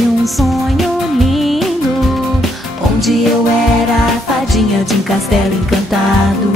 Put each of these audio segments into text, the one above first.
tive um sonho lindo, onde eu era a fadinha de um castelo encantado.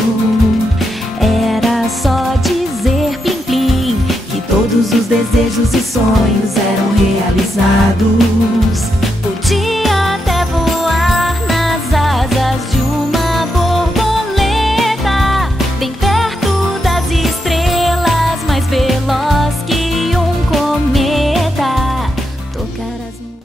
Era só dizer plim plim que todos os desejos e sonhos eram realizados.